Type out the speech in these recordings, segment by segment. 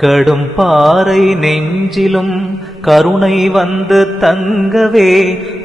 கடும் பாறை நெஞ்சிலும் கருணை வந்து தங்கவே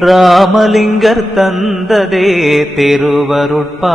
ராமலிங்கர் தந்ததே திருவருட்பா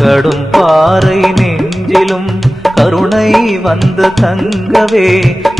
கடும் பாறை நெஞ்சிலும் கருணை வந்து தங்கவே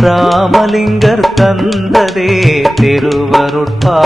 ராமலிங்கர் தந்ததே திருவருட்பா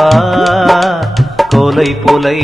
கொலை புலை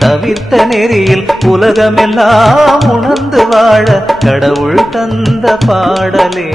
தவித்த நெறியில் உலகமெல்லாம் உணர்ந்த வாழ கடவுள் தந்த பாடலே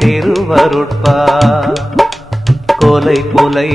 திருவருட்பா. கொலை புலை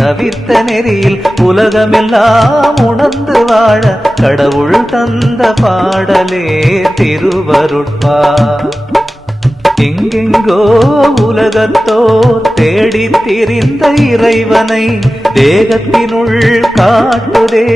தவித்த நெறியில் உலகமெல்லாம் உணர்ந்து வாழ கடவுள் தந்த பாடலே திருவருட்பா. எங்கெங்கோ உலகத்தோ தேடி திரிந்த இறைவனை தேகத்தினுள் காட்டுதே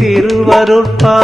திருவருட்பா.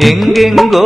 எங்கெங்கோ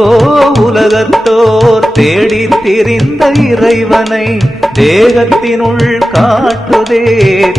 உலகத்தோர் தேடி திரிந்த இறைவனை தேகத்தினுள் காட்டுதே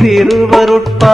திருவருட்பா.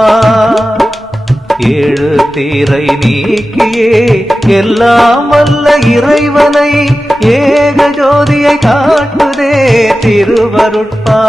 ஏழு தீரை நீக்கியே எல்லாம் வல்ல இறைவனை ஏக ஜோதியை காட்டுதே திருவருட்பா.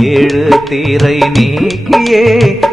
ஏழு தீரை நீக்கியே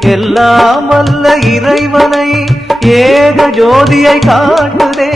எல்லாம் வல்ல இறைவனை ஏக ஜோதியை காட்டுதே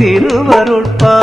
திருவருட்பா.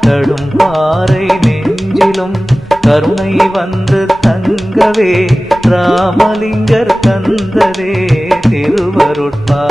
தடும் பாறை நெஞ்சிலும் கருணை வந்து தங்கவே ராமலிங்கர் தந்ததே திருவருட்பா.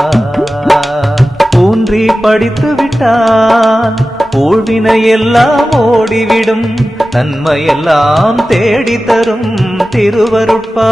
ஊன்றி படித்து விட்டான் ஊழ்வினை எல்லாம் ஓடிவிடும் நன்மையெல்லாம் தேடி தரும் திருவருட்பா.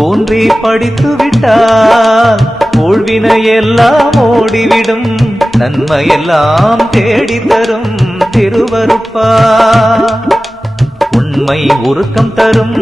ஊன்றி படித்து விட்டால் ஊழ்வினை எல்லாம் ஓடிவிடும். நன்மையெல்லாம் தேடி தரும் திருவருப்பா. உண்மை உருக்கம் தரும்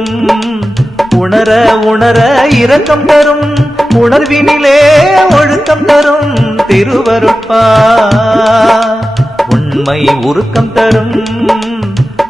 உணர உணர இரக்கம் தரும் உணர்வினிலே ஒழுக்கம் தரும் திருவருப்பா. உண்மை உருக்கம் தரும்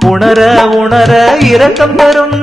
உணர உணர இரக்கம் தரும்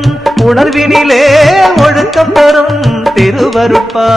உணர்வினிலே ஒழுக்கம் வருப்பா.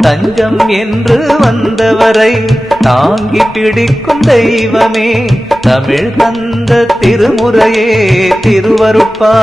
தஞ்சம் என்று வந்தவரை தாங்கி பிடிக்கும் தெய்வமே தமிழ் தந்த திருமுறையே திருவருப்பா.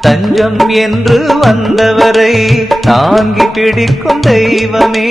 தஞ்சம் என்று வந்தவரை தாங்கி பிடிக்கும் தெய்வமே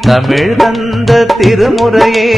தமிழ் தந்த திருமுறையே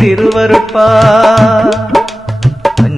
திருவருப்பா.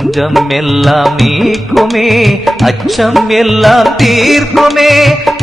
அஞ்சம் எல்லாம் நீக்குமே அச்சம் எல்லாம் தீர்க்குமே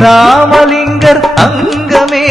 ராமலிங்கர் அங்கமே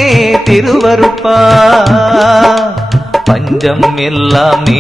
திருவருப்பா. பஞ்சம் எல்லாம் நீ